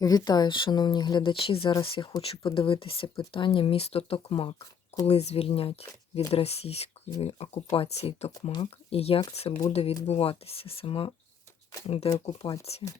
Вітаю, шановні глядачі. Зараз я хочу подивитися питання місто Токмак. Коли звільнять від російської окупації Токмак і як це буде відбуватися, сама деокупація?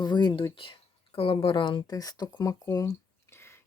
Вийдуть колаборанти з Токмаку,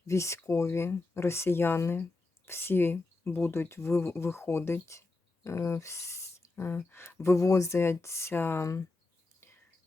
військові, росіяни, всі будуть ви- виходити, е, е, вивозяться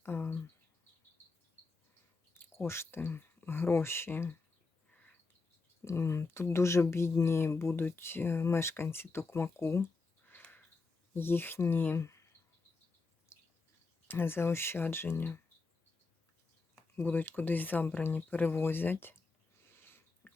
е, кошти, гроші. Тут дуже бідні будуть мешканці Токмаку, їхні заощадження будуть кудись забрані, перевозять.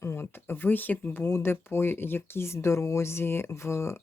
От. Вихід буде по якійсь дорозі, в...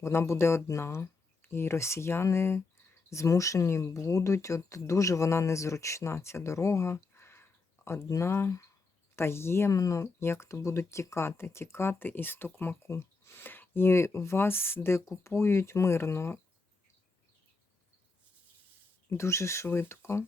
вона буде одна. І росіяни змушені будуть, от дуже вона незручна, ця дорога. Одна, таємно, як то будуть тікати, тікати із Токмаку. І вас декупують мирно, дуже швидко.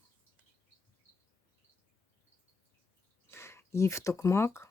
І в Токмак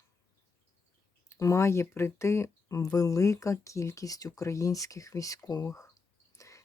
має прийти велика кількість українських військових.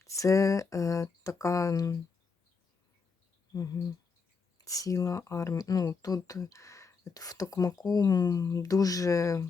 Це е, така мгм, ціла армія. Ну, тут е, в Токмаку дуже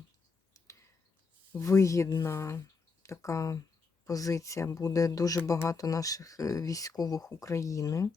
вигідна така позиція. Буде дуже багато наших е, військових України.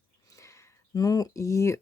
Ну і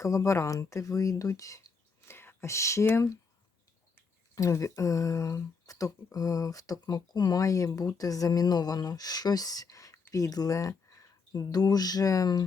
колаборанти вийдуть. А ще в, е, е, в Токмаку має бути заміновано щось підле, дуже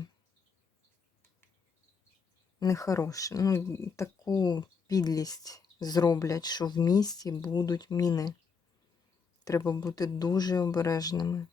нехороше. Ну, таку підлість зроблять, що в місті будуть міни. Треба бути дуже обережними.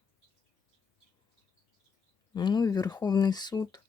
Ну і Верховний суд,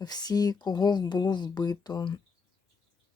всі, кого було вбито,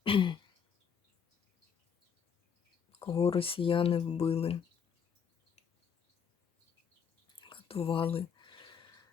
кого росіяни вбили, катували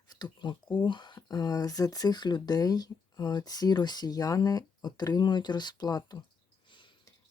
в Токмаку. Е, За цих людей е, ці росіяни отримують розплату.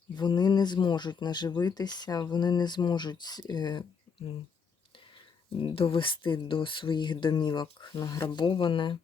Вони не зможуть наживитися, вони не зможуть е, довести до своїх домівок награбоване.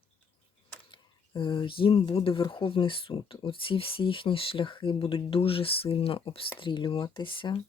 Е, Їм буде Верховний суд. Оці всі їхні шляхи будуть дуже сильно обстрілюватися.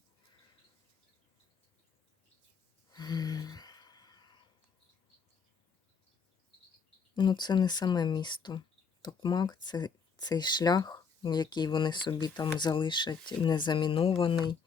Ну, це не саме місто. Токмак це цей шлях, який вони собі там залишать, незамінований.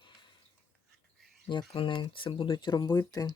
Як вони це будуть робити.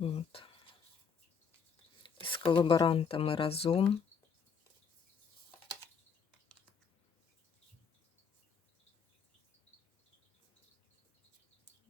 От. З колаборантами разом.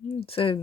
Ну, Це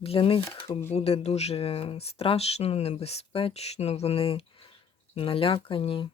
для них буде дуже страшно, небезпечно, вони налякані.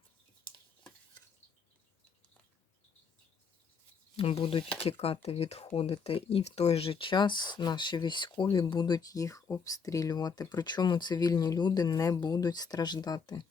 Будуть втікати, відходити. І в той же час наші військові будуть їх обстрілювати. Причому цивільні люди не будуть страждати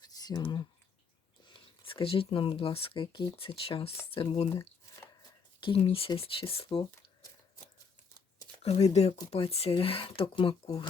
в цьому. Скажіть нам, будь ласка, який це час це буде? Який місяць число? Коли йде окупація Токмаку?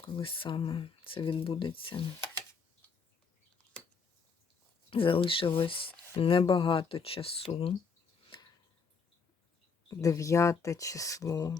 Коли саме це відбудеться? Залишилось небагато часу. 9 число.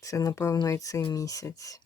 Це, напевно, і цей місяць.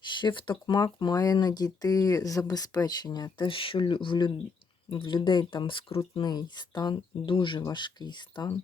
Ще в Токмак має надійти забезпечення. Те, що в, люд... в людей там скрутний стан, дуже важкий стан,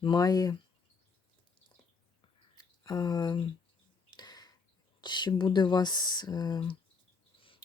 має. Е... Чи буде у вас е...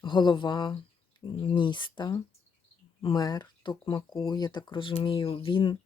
голова міста, мер Токмаку, я так розумію, він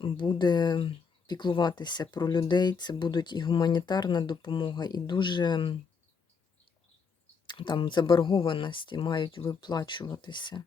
буде піклуватися про людей. Це будуть і гуманітарна допомога, і дуже там заборгованості мають виплачуватися.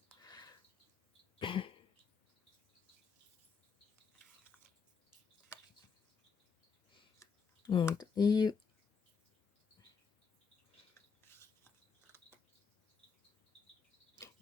От, і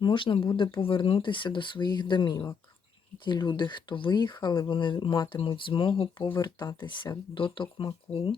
можна буде повернутися до своїх домівок. Ті люди, хто виїхали, вони матимуть змогу повертатися до Токмаку,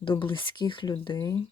до близьких людей.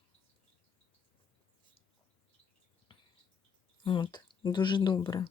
От, дуже добре.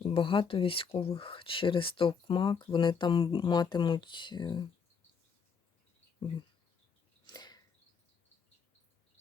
Багато військових через Токмак, вони там матимуть.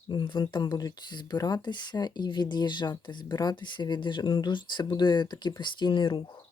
Вони там будуть збиратися і від'їжджати. Збиратися, від'їжджати. Ну, дуже це буде такий постійний рух.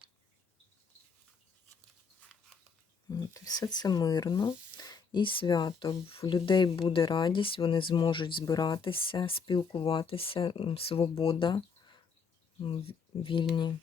От, все це мирно і свято. В людей буде радість, вони зможуть збиратися, спілкуватися, свобода, вільні,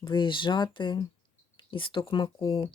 виїжджати із Токмаку,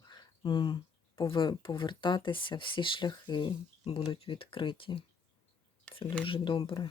повертатися, всі шляхи будуть відкриті. Це дуже добре.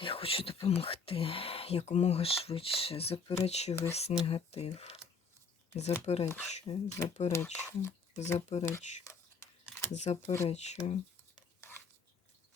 Я хочу допомогти якомога швидше. Заперечую весь негатив. Заперечую, заперечую, заперечую, заперечую,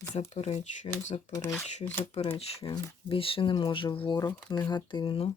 заперечую, заперечую, заперечую. Більше не може ворог негативно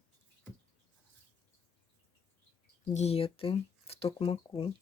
діяти в токмаку,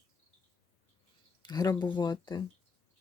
грабувати,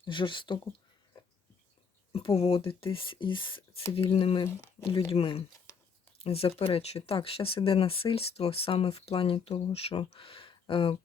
жорстоко поводитись із цивільними людьми. Заперечую. Так, зараз іде насильство саме в плані того, що е,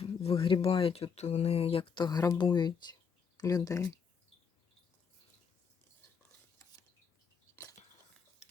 вигрібають, от вони як то грабують людей.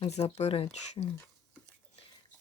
Заперечую.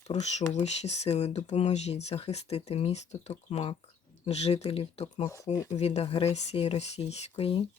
Прошу вищі сили, допоможіть захистити місто Токмак, жителів Токмаку від агресії російської,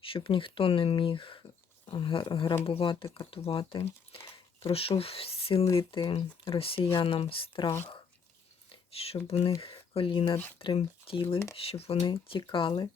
щоб ніхто не міг грабувати, катувати. Прошу вселити росіянам страх, щоб у них коліна тремтіли, щоб вони тікали.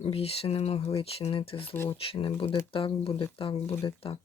Більше не могли чинити злочини. Буде так, буде так, буде так.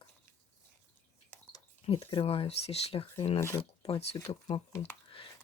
Відкриваю всі шляхи на деокупацію Токмаку.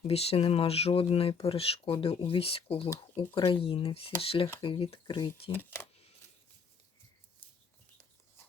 Більше нема жодної перешкоди у військових України. Всі шляхи відкриті.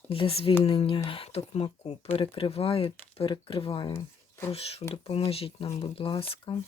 Для звільнення Токмаку. Перекриваю, перекриваю. Прошу, допоможіть нам, будь ласка.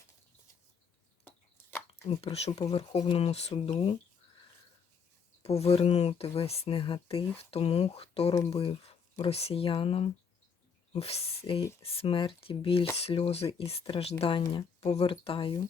І прошу по Верховному суду повернути весь негатив тому, хто робив росіянам всій смерті, біль, сльози і страждання. Повертаю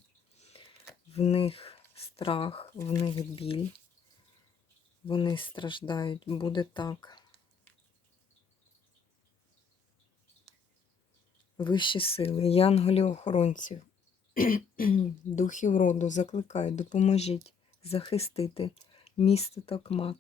в них страх, в них біль. Вони страждають. Буде так. Вищі сили, янголів охоронців, духів роду закликаю, допоможіть захистити місто Токмак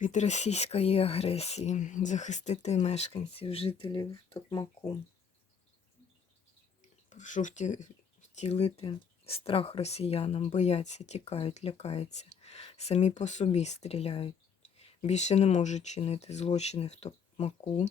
від російської агресії, захистити мешканців, жителів Токмаку. Прошу втілити страх росіянам, бояться, тікають, лякаються, самі по собі стріляють. Більше не можуть чинити злочини в Токмаку,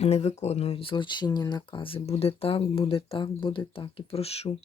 не виконують злочинні накази. Буде так, буде так, буде так. І прошу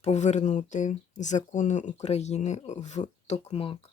повернути закони України в Токмак.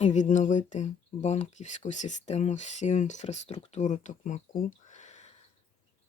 І відновити банківську систему, всю інфраструктуру Токмаку.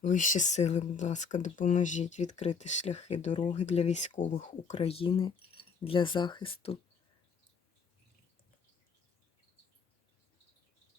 Вищі сили, будь ласка, допоможіть відкрити шляхи дороги для військових України, для захисту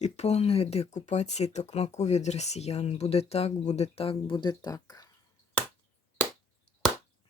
і повної деокупації Токмаку від росіян. Буде так, буде так, буде так.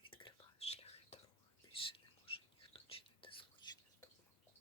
Відкриваю шляхи дороги. Більше не може ніхто чинити злочини Токмаку.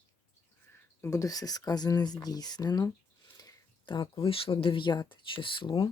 Буде все сказане здійснено. Так, вийшло 9 число.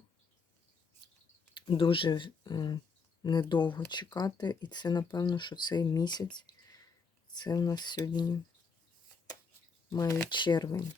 Дуже е, недовго чекати. І це, напевно, що цей місяць. Це в нас сьогодні має червень.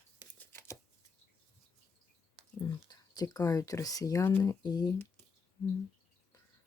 Тікають росіяни і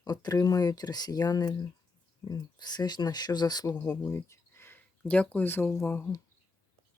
отримають росіяни все, на що заслуговують. Дякую за увагу.